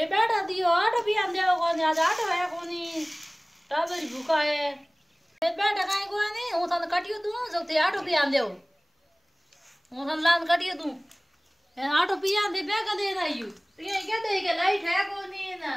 थे बैठा दियो आटो भी आंदे हो कोनी आज आटो है कोनी। टाबर भूखा है। थे बैठा काई कोनी हूँ थाने कटियो दूँ जो थे आटो भी आंदे हो हूँ थाने लान कटियो दूँ ए आटो भी आंदे बेग दे ना यू तो ये क्या दे के लाइट है कोनी ना।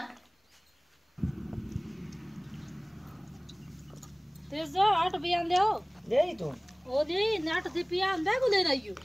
ते जो आटो भी आंदे हो दे ही तू। ओ दे नाट दे पिया आंदे को ले यू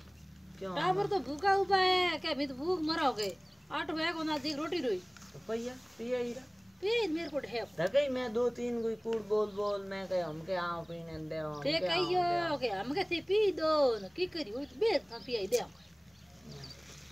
क्यों टाबर तो भूखा उबा है के भी तो भूख मरोगे। आटो है को ना दी रोटी रोई। तो भैया पिया ही रहा। फिर मेरे को ढेप धकई मैं दो तीन कोई कूड़ बोल बोल मैं कहे हमके आओ पीने दे आओ ते कहियो के हम के थे पी दो न की करी हो बे था पिया दे हम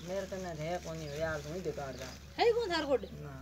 मेरे कने है कोनी यार तू ही दिखा दा। है कौन थार कोड ना।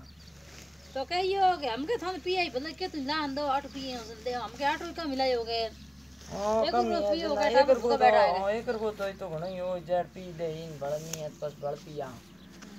तो कहियो के हम के थाने पिया भले के तू लान दो आटो पिए दे हम के आटो का मिलायो के ओ एक कम रुपया है पियो के को बैठा है। तो एक रुपया तो तो घणो यो जड़ पी दे इन बड़ नहीं है बस बड़ पिया।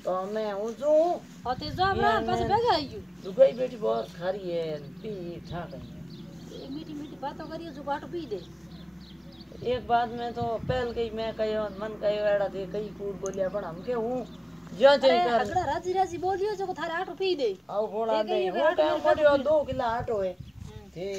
तो मैं हूँ जो और ते जा ना पास बेगा आयु दुगई बेटी बहुत खारी है पी ठा कहीं मीठी मीठी बातों करियो जो आटो पी दे एक बात में तो पहल गई मैं कहो मन कहो एड़ा थे कई कूड़ बोलिया पण हमके हूँ जो चाहिए अरे कर अगला राज़ी राज़ी बोलियो जो थारे आटो पी दे आओ घोड़ा एक दे ही वो आटो टाइम में पड़ियो दो किला आटो है हम्म। थे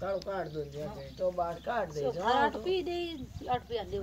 काड़ो काट दो जे तो बाट काट दे तो जो थारे आटो पी दे आटो पिया दे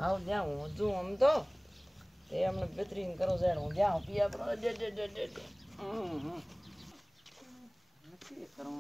आओ जाऊँ जो हम तो ते हमने बेहतरीन करो सेड हूँ जाऊँ पिया पर जे जे जे जे हम्म नके करो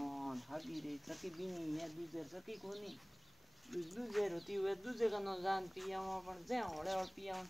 हागी रे सकी बीनी है दूसरे सकी कोनी दूसरे होती हुए दूसरे का नो जान पिया हूँ पण जे होड़े और पिया हूँ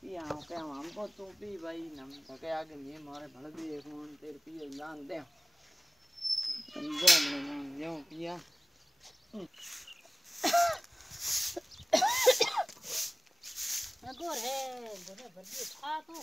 पिया हूँ पे हमको तू पी भाई नम तो के आगे नहीं मारे भड़ दे अगोर है गोरे बड़ी था तू।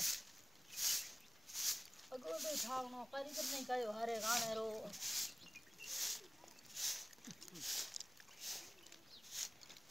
अगोर दे था नो करी कर नहीं कयो, हरे गाने रो।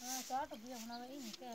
हाँ, चाट भी होना में इन के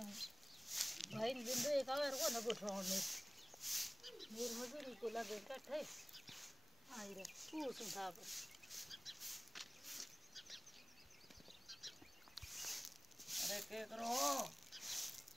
भाई दिन दो एक आवर को न गुठो में। मेर मजूरी को लगे कठे। आई रे, तू सुन पर अरे के करो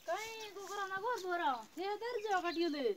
कहीं गुगरा ना गोर बोरा। ये इधर जाओ कटियो ले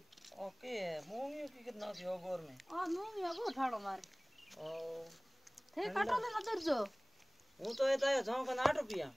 ओके मूँगी की कितना थी गोर में? आ मूँगी आ गोर ठाड़ो मार। ओ थे कटो तो मदर जो। हूँ तो एता तो है जाऊँ का 8 रुपया।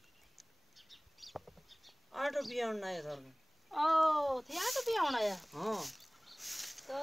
8 रुपया होना है सर। ओ थे 8 रुपया होना है। हाँ तो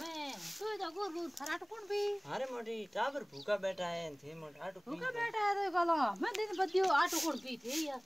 मैं तू तो गोर गोर फराट कौन भी? अरे मोटी टावर भूखा बैठा है थे मोटा आटो भूखा बैठा है तो कलो मैं दिन बदियो आटो कौन पी थे यार।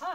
हाँ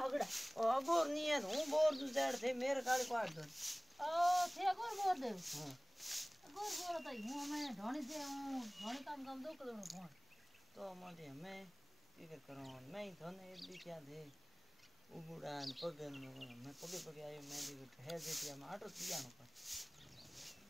नहीं है हूँ बोर दू साइड थे मेरे काले काट दो। ओ थे गोर गोर दे। हाँ। गोर गोर तो हूँ मैं ढोनी दे हूँ ढोनी काम काम दो करो फ़ोन तो मोटी हमें फ़िक्र करो मैं ही एक भी क्या थे उबुड़ान पगन मैं पगे पगे आयो मैं भी है देखिए हम आटो पिया नो पर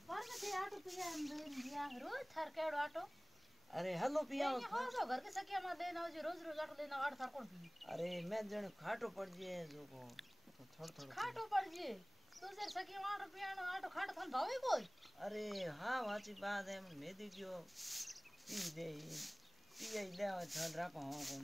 पर में थे आटो पी हम दे दिया रोज थर केड़ो आटो? अरे हेलो पिया ने कौन सा घर के सके हमारे देना जो रोज रोज आटो देना आठ थार कौन पी अरे मैं जण खाटो पड़ जे जो को तो थोड़ थोड़ खाटो पड़ जे तू तो से सके आठ पिया आटो खाट थन भावे कोई? अरे हाँ वाची बात है मैं दे गयो पी दे पी आई ले आ थान राखो हाँ, हो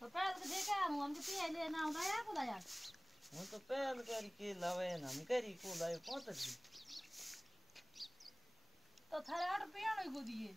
को तो पहल के देखा हम हम तो पी ले ना आ या को लाया हूँ तो पहल कर के लावे ना हम करी को लाए पोत जी तो थारे आठ पिया को दिए।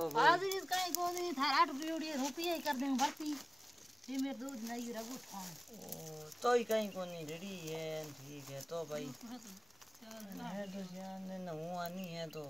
आज इसका एक और ये थारा टुकड़ी उड़ी रुपये कर देंगे भर्ती ये मेरे दूध नहीं रगो ठाऊं। तो ही कहीं को नहीं रेडी है ठीक है तो भाई। हाँ, तो हाँ, तो हाँ, तो है तो जान ने नहू आनी है तो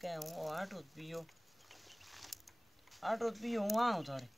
कहूँ और आठ उत पियो आठ उत पियो हुआ हूँ थारे।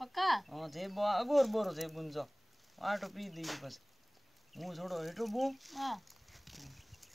पक्का? हाँ थे बो अगोर बोरो थे बुंजो आठ पी दी बस। हूँ थोड़ो हेटो बू। हाँ।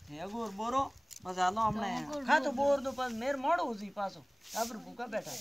हे अगोर बोरो। પછી હાલો હમણાં ખાતું બોરનું પાછું મેર મોડું છે પાછું. આપણે ભૂકા બેઠા.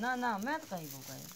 ના ના મેં તો કહ્યું કહ્યું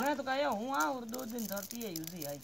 મેં તો કહ્યું હું આવું દો દિન ધરતી યુઝી આવી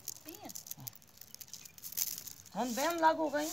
મને બેમ લાગુ કઈ?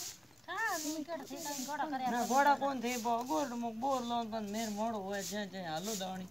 ઘોડા કોણ થઈ બોર લોન પણ મેર મોડું હોય જ્યાં જ્યાં હાલો દાણી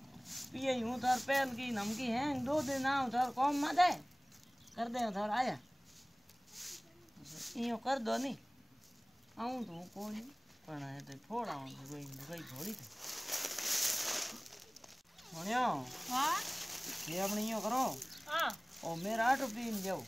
पिए हूँ थोर पहल की नमकी है दो दिन आऊँ थोर कौम मत है कर दे थोर आया। यो कर दो नहीं आऊँ तो कौन पर तो थोड़ा आऊँ तो कोई कोई थोड़ी थी सुनियो हाँ। ये अपने यो करो? हाँ। ओ मेरा आठ पीन जाओ।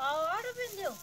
आओ आठ पीन जाओ।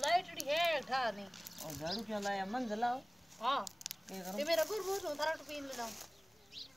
लाइट डी है ठा नहीं ओ झाड़ू क्या लाया? मन जलाओ हाँ। ये करो। ये मेरा गुरबूज हूँ थारा टपीन लगाओ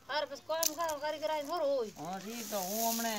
હાર બસ કોમ કામ કરી કરાય થોરો હોય. હા ઠીક તો હું હમણે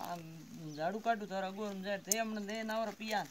આ ઝાડુ કાઢું તારા ગોરમ જાય તે હમણે દે નવર પિયા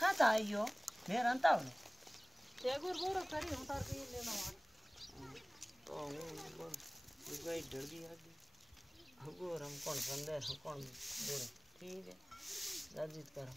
ખાતા આવી ગયો મેર અંતાવડે તે ગુર બોરો કરી હું તાર પીન લેના તો હું ગઈ ઢળગી હતી ગોરમ કોણ પંદર કોણ બોર ઠીક છે દાદી કરો.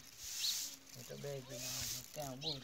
તો બે ક્યાં બોર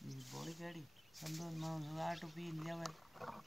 બીજી બોડી કાઢી સંદોનમાં આટું પીને લેવે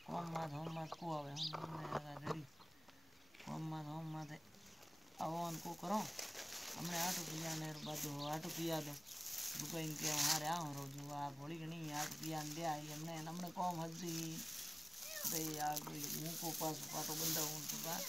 કોમમાં હોમમાં કો આવે. હમ રેડી. કોમમાં હોમમાં આવો કો કરો. હમણે આટું પીયા ને બાજુ આટું પીયા દો દુકાઈને કે હારે આવો રોજુ આ ભોળી ઘણી આટું પીયા ને દે આવી હમણે હમણે કોમ હજી ભાઈ આ મૂકો પાછું પાટો બંધાવું તો બા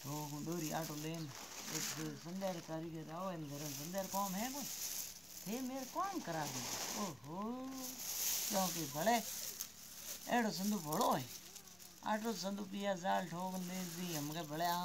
તો હું દોરી આટો લઈને એક સંધ્યારે કારીગર આવે ને ઘરે. સંધ્યારે કોમ હે કોઈ? હે મેર કોમ કરાવ્યું ઓહો. क्योंकि भले अड़ो संदू भोड़ो है, आटो संदू पिया जाल ठोक दे दी, हमके भले आ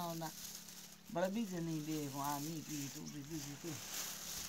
बड़े भी नहीं दे, वहाँ नहीं पी तू भी पी पी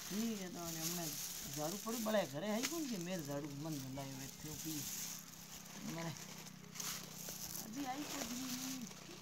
ठीक है तो हमने झाड़ू पड़ू बड़े करे है कौन के मेरे झाड़ू मन धंधा हुए थे पी। मेरे अभी आई तो भी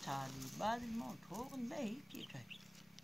ठाली बाद में ठोक दे ही के कहे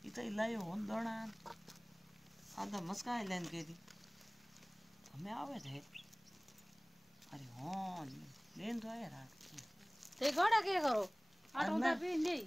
इतना लायो होन दौड़ा आधा मस्का है लेन के दी। हमें आवे थे। होन लेन तो है रात ते गोड़ा के करो आठ रुपया भी नहीं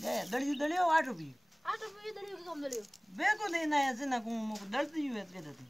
ले दड़ी दड़ियो आठ रुपये आठ रुपये दड़ियो के कम दड़ियो बे को देना है जिना को मुक दर्द ही है के देते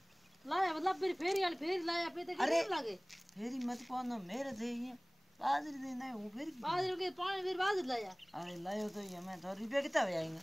लाया मतलब फिर फेरी वाली फेरी लाया पे तो अरे लगे फेरी मत पानो मेरे दे ये बाजरी दे ना वो फेरी बाजरी के पानी फिर बाजरी लाया अरे लायो तो ये मैं तो रुपया कितना हो जाएगा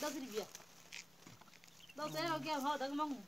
दस रुपया दो तेरा क्या भाव तक मांगू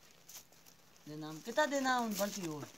देना कितना देना उन बल्टी और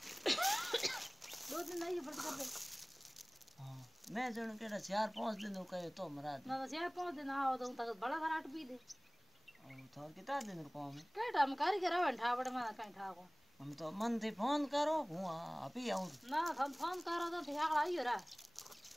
दो दिन नहीं फट कर दे। हाँ। मैं जण केड़ा चार पाँच दिन कहे तो मरा दे ना तो चार पाँच दिन आओ तो तक बड़ा फराट पी दे। तो और थोर कितना दिन रुको हम केटा हम कर के रहन ठाबड़ में कहीं ठाको हम तो मन थी फ़ोन करो हूँ अभी आऊँ। ना तो हम फ़ोन करो तो ध्यान आई रा।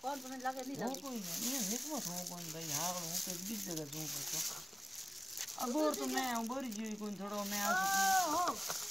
फ़ोन तुम्हें लगे नहीं कोई नहीं निकमो थो कोई भाई हाँ हूँ तो बीच जगह हूँ पर અગોર તો મેં અગોરી જેવી કોઈ થોડો મેં આ ઓહો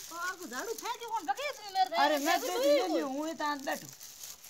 તો આખું ઝાડુ ફેંકે કોણ બકે તું મેરે અરે મેં તો જોયું હું એ તાંત બેઠો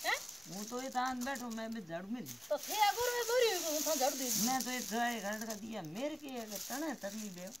હે હું તો એ તાંત બેઠો મેં બી ઝાડુ મિલી તો થે આગળ મે બોરી હું તો ઝાડુ દે मैं तो एक गाय घर का दिया मेरे के अगर तने तकलीफ है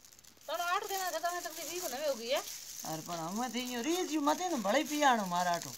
તને આઠ દિન કે તને તકલીફ ઈ નવે હોગી હે अरे पर हमें थी यो रीज यू मते न बड़े पियाणो मारा आटो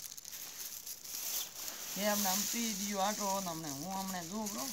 ये हमने हम पी दियो आटो न हमने हूँ हमने दू ब्रो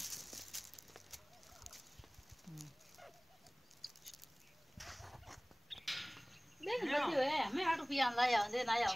हमें आठ रुपया लाया दे लाया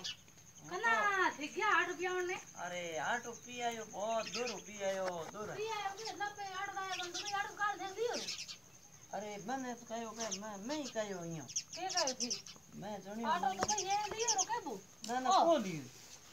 कना ठीक है आठ रुपया ने अरे आठ रुपया यो बहुत दो रुपया यो दो रुपया यो ना पे आठ लाया बंद में आठ काल दे दियो अरे मैंने तो कहो के मैं मैं ही कहो यो के कहो थी मैं जणी आठ तो भाई ये दियो रुके बु ना ना को दियो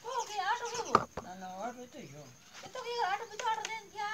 को के आठ रुके बु ना ना आठ तो यो तो के आठ तो आठ दे क्या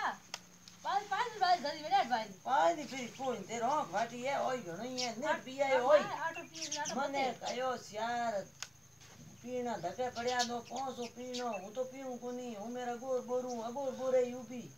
પાંચ પાંચ બાજ ઘરી બેડા બાજ પાંચ ફરી કોઈ તે રો ફાટી એ ઓય ઘણો એ ને પીયા ઓય મને કયો શ્યાર પીણા ધકે પડ્યા નો પોસો પીણો હું તો પીઉં કોની હું મેરા ગોર બોરું અગોર બોરે યુપી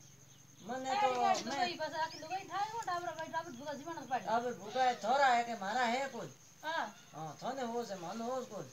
મને તો મેં બસ આખી દુગઈ થાય ઓ ડાબરા ભાઈ ડાબર ભૂગા જીવણ પાડ ડાબર ભૂગા થોરા હે કે મારા હે કોઈ હા હા થોને હો છે માનો હો કોઈ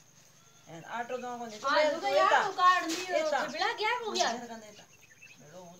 એન આટો દો કો નીકળે આ દુગઈ આટો કાર્ડ નીયો બિલા ગયા હો ગયા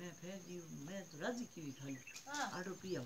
मैं फेर दी मैं तो राज़ी की भी खाई आटो पिया।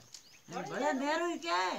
बड़े नेहरू ही क्या है?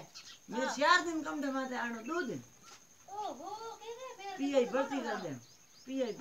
मेरे चार दिन कम धमाते आटो दो दिन। पिया ही बढ़ती कर दे पिया ही